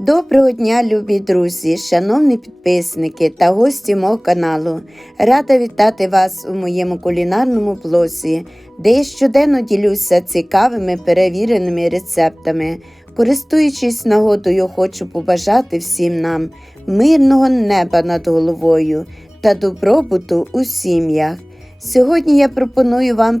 Доброго дня, любі друзі, шановні підписники та гості мого каналу. Рада вітати вас у моєму кулінарному блозі, де я щоденно ділюся цікавими перевіреними рецептами. Користуючись нагодою, хочу побажати всім нам мирного неба над головою та добробуту у сім'ях. Сьогодні я пропоную вам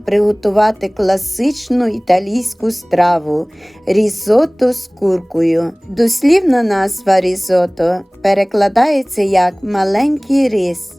приготувати класичну італійську страву різото з куркою. Дослівна назва різото перекладається як маленький рис.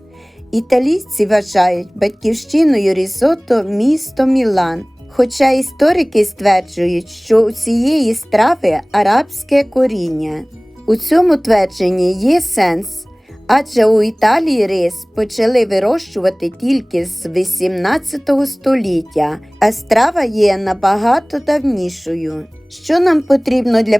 Італійці вважають батьківщиною різото місто Мілан. Хоча історики стверджують, що у цієї страви арабське коріння. У цьому твердженні є сенс. Адже у Італії рис почали вирощувати тільки з 18 століття, а страва є набагато давнішою. Що нам потрібно для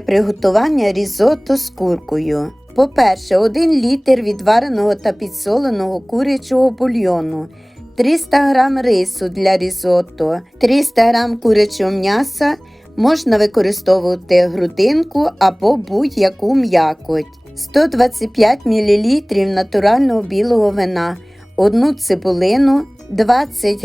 приготування різото з куркою? По-перше, 1 літр відвареного та підсоленого курячого бульйону, 300 г рису для різото, 300 г курячого м'яса, можна використовувати грудинку або будь-яку м'якоть. 125 мл натурального білого вина, одну цибулину, 20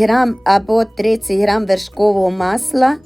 г або 30 г вершкового масла,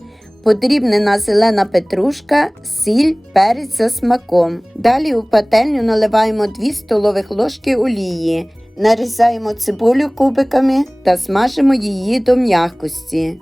подрібнена зелена петрушка, сіль, перець за смаком. Далі у пательню наливаємо 2 столових ложки олії, нарізаємо цибулю кубиками та смажимо її до м'якості.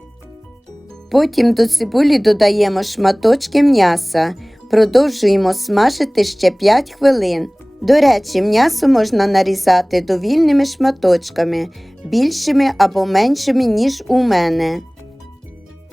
Потім до цибулі додаємо шматочки м'яса. Продовжуємо смажити ще 5 хвилин. До речі, м'ясо можна нарізати довільними шматочками, більшими або меншими, ніж у мене.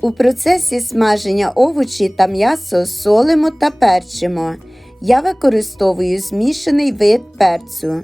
У процесі смаження овочі та м'ясо солимо та перчимо. Я використовую змішаний вид перцю.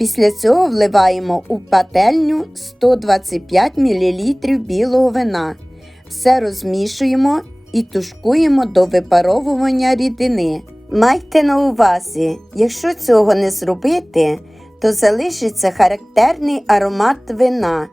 Після цього вливаємо у пательню 125 мл білого вина. Все розмішуємо і тушкуємо до випаровування рідини. Майте на увазі, якщо цього не зробити, то залишиться характерний аромат вина,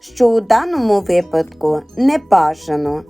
що у даному випадку не бажано.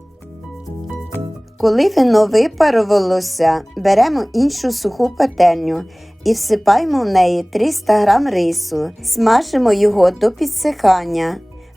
Коли вино випарувалося, беремо іншу суху пательню і всипаємо в неї 300 г рису, смажимо його до підсихання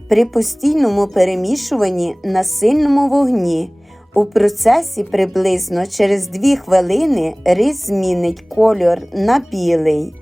при постійному перемішуванні на сильному вогні. У процесі приблизно через 2 хвилини рис змінить кольор на білий.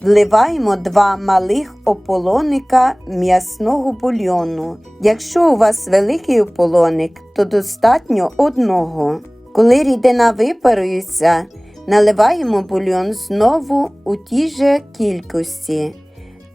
Вливаємо 2 малих ополоника м'ясного бульйону. Якщо у вас великий ополоник, то достатньо одного. Коли рідина випарується, наливаємо бульйон знову у тій же кількості.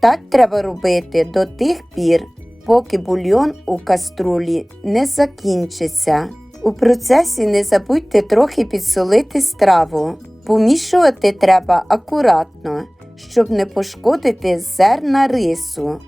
Так треба робити до тих пір, поки бульйон у каструлі не закінчиться. У процесі не забудьте трохи підсолити страву. Помішувати треба акуратно, щоб не пошкодити зерна рису.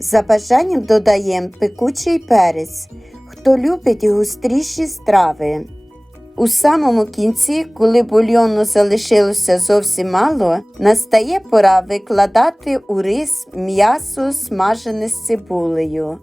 За бажанням додаємо пекучий перець, хто любить густріші страви. У самому кінці, коли бульйону залишилося зовсім мало, настає пора викладати у рис м'ясо смажене з цибулею.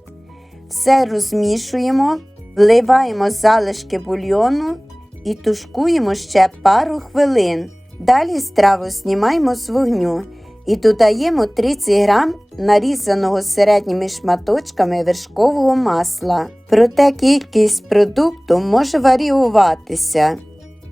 Все розмішуємо, вливаємо залишки бульйону і тушкуємо ще пару хвилин. Далі страву знімаємо з вогню і додаємо 30 г нарізаного середніми шматочками вершкового масла. Проте кількість продукту може варіюватися.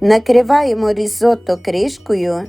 Накриваємо різото кришкою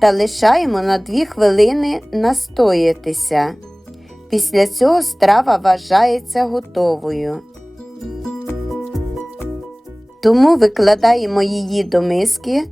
та лишаємо на 2 хвилини настоятися. Після цього страва вважається готовою. Тому викладаємо її до миски,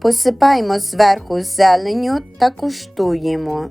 посипаємо зверху зеленю та куштуємо.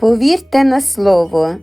Повірте на слово,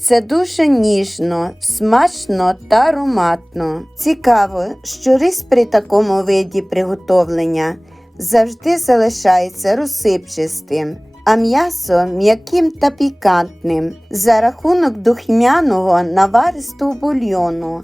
це дуже ніжно, смачно та ароматно. Цікаво, що рис при такому виді приготовлення завжди залишається розсипчастим, а м'ясо м'яким та пікантним за рахунок духмяного наваристого бульйону,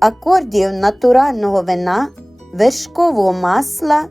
акордів натурального вина, вершкового масла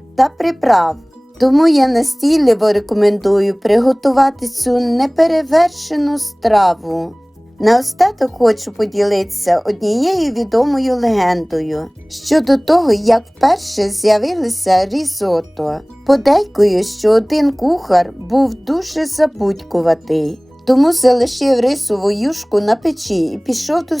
та приправ. Тому я настійливо рекомендую приготувати цю неперевершену страву. Наостаток хочу поділитися однією відомою легендою щодо того, як вперше з'явилося різото. Подейкую, що один кухар був дуже забудькуватий, тому залишив рисову юшку на печі і пішов до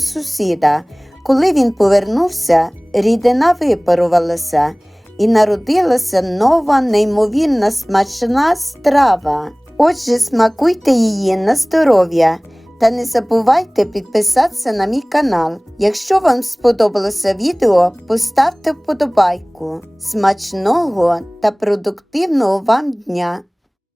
сусіда. Коли він повернувся, рідина випарувалася і народилася нова, неймовірна смачна страва. Отже, смакуйте її на здоров'я та не забувайте підписатися на мій канал. Якщо вам сподобалося відео, поставте вподобайку. Смачного та продуктивного вам дня!